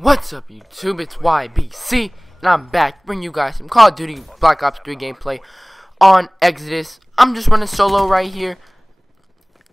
What's up YouTube, it's YBC, and I'm back bringing you guys some Call of Duty Black Ops 3 gameplay on Exodus. I'm just running solo right here,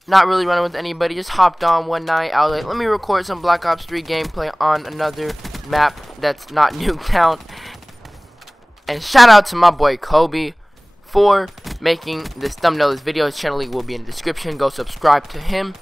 not really running with anybody, just hopped on one night, I was like, let me record some Black Ops 3 gameplay on another map that's not Nuketown. And shout out to my boy Colby for making this thumbnail, this video, his channel link will be in the description, go subscribe to him.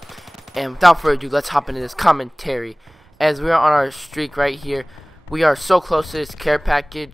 And without further ado, let's hop into this commentary as we are on our streak right here. We are so close to this care package.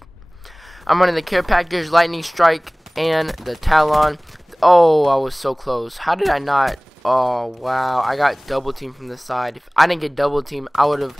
I'm running the care package, lightning strike, and the talon. Oh, I was so close. How did I not? Oh, wow. I got double team from the side. If I didn't get double team, I would have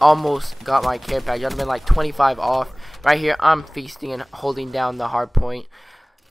almost got my care package. I'd have been like 25 off. Right here, I'm feasting and holding down the hard point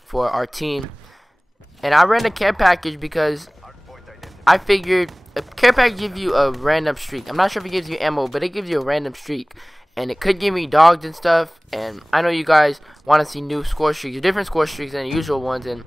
for our team. And I ran a care package because I figured a care pack gives you a random streak. I'm not sure if it gives you ammo, but it gives you a random streak. And it could give me dogs and stuff. And I know you guys want to see new score streaks, different score streaks than the usual ones. And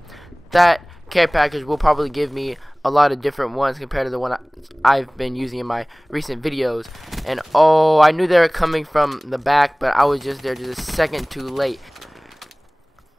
that care package will probably give me a lot of different ones compared to the one I've been using in my recent videos. And oh, I knew they were coming from the back, but I was just there just a second too late.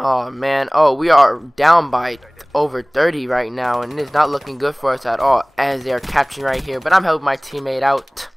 Oh man, oh we are down by over 30 right now and it's not looking good for us at all as they are capturing right here. But I'm helping my teammate out.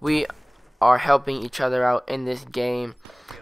We are helping each other out in this game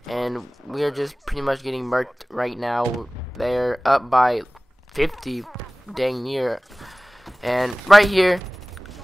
and we are just pretty much getting murked right now. They're up by 50 dang near. And right here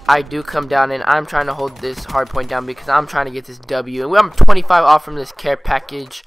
I do come down and I'm trying to hold this hard point down because I'm trying to get this W. And I'm 25 off from this care package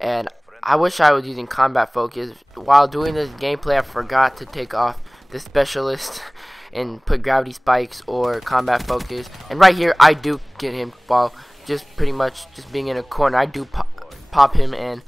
and I wish I was using combat focus. While doing this gameplay, I forgot to take off the specialist and put gravity spikes or combat focus. And right here, I do get him while just pretty much just being in a corner. I do pop, pop him and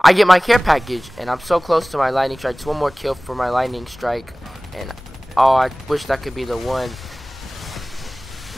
I get my care package. And I'm so close to my lightning strike. Just one more kill for my lightning strike. And oh, I wish that could be the one.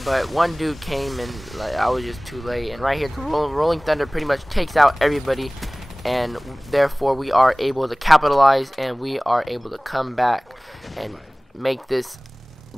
But one dude came and like I was just too late. And right here, the Rolling Thunder pretty much takes out everybody and therefore we are able to capitalize and we are able to come back and make this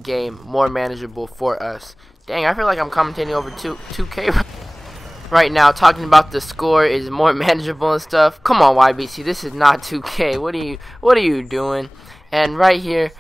game more manageable for us. Dang, I feel like I'm commentating over 2 2K right now talking about the score is more manageable and stuff. Come on YBC, this is not 2K. What are you what are you doing? And right here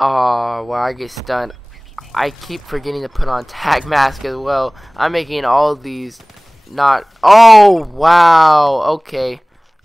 oh, well I get stunned. I keep forgetting to put on tac mask as well. I'm making all these not. Oh, wow. Okay.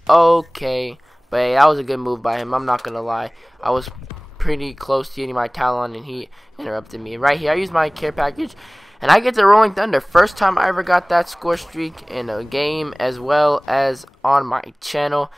Okay. But hey, that was a good move by him. I'm not going to lie. I was pretty close to getting my talon and he interrupted me. Right here, I used my care package. And I get the Rolling Thunder. First time I ever got that score streak in a game as well as on my channel.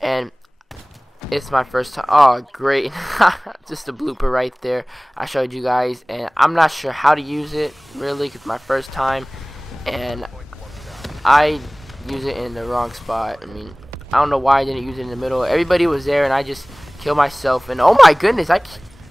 And it's my first time. Oh, great. Just a blooper right there. I showed you guys. And I'm not sure how to use it, really, because my first time. And I use it in the wrong spot. I mean, I don't know why I didn't use it in the middle. Everybody was there, and I just killed myself. And oh my goodness, I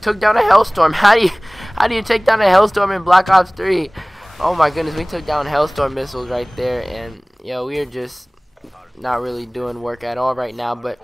took down a Hellstorm. How do you, how do you take down a Hellstorm in Black Ops 3? Oh my goodness, we took down Hellstorm missiles right there, and yo, we are just not really doing work at all right now. But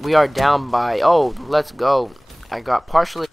we are down by. Oh, let's go. I got partially.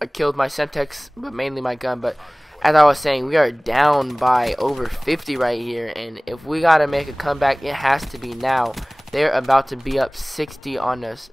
I killed my Semtex, but mainly my gun. But as I was saying, we are down by over 50 right here, and if we gotta make a comeback, it has to be now. They're about to be up 60 on us.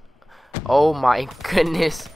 Oh my goodness,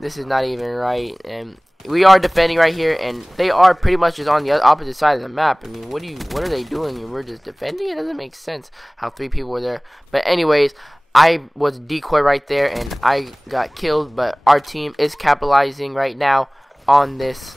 this is not even right. And we are defending right here, and they are pretty much just on the opposite side of the map. I mean, what do you, what are they doing? And we're just defending. It doesn't make sense how three people were there. But anyways, I was decoy right there, and I got killed. But our team is capitalizing right now on this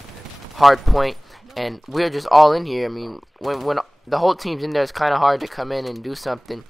hard point, and we're just all in here. I mean, when when the whole team's in there, it's kind of hard to come in and do something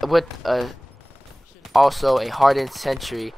with a also a hardened sentry.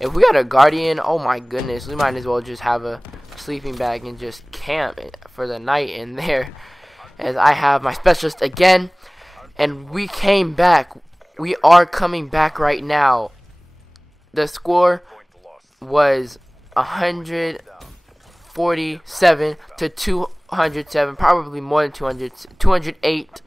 If we got a guardian, oh my goodness, we might as well just have a sleeping bag and just camp for the night in there. As I have my specialist again, and we came back. We are coming back right now. The score was a 247 to 207, probably more than 200, 208,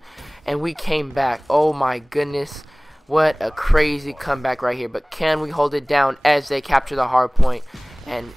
and we came back. Oh my goodness, what a crazy comeback right here. But can we hold it down as they capture the hard point? And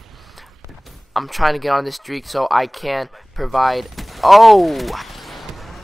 I'm trying to get on this streak so I can provide. Oh,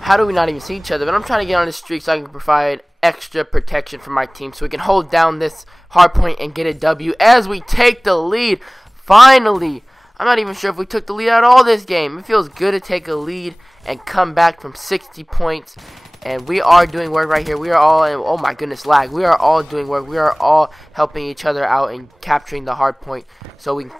how do we not even see each other? But I'm trying to get on this streak so I can provide extra protection for my team so we can hold down this hard point and get a W as we take the lead. Finally! I'm not even sure if we took the lead at all this game. It feels good to take a lead and come back from 60 points. And we are doing work right here. We are all, oh my goodness, lag. We are all doing work. We are all helping each other out and capturing the hard point so we can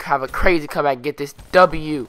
have a crazy comeback get this W.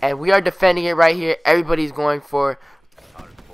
And we are defending it right here. Everybody's going for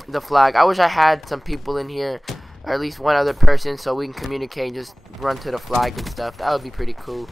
the flag. I wish I had some people in here, or at least one other person, so we can communicate and just run to the flag and stuff. That would be pretty cool.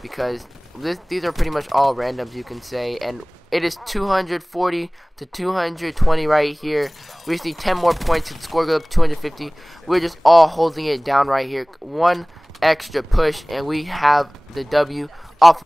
Because this, these are pretty much all randoms, you can say. And it is 240 to 220 right here. We just need 10 more points to score go up 250. We're just all holding it down right here. One extra push, and we have the W off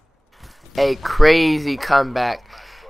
a crazy comeback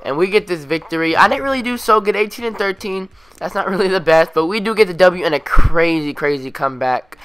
and we get this victory. I didn't really do so good, 18 and 13. That's not really the best, but we do get the W and a crazy, crazy comeback.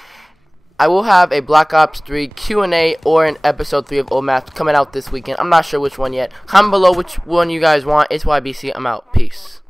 I will have a Black Ops 3 Q&A or an episode 3 of Old Maps coming out this weekend. I'm not sure which one yet. Comment below which one you guys want. It's YBC. I'm out. Peace.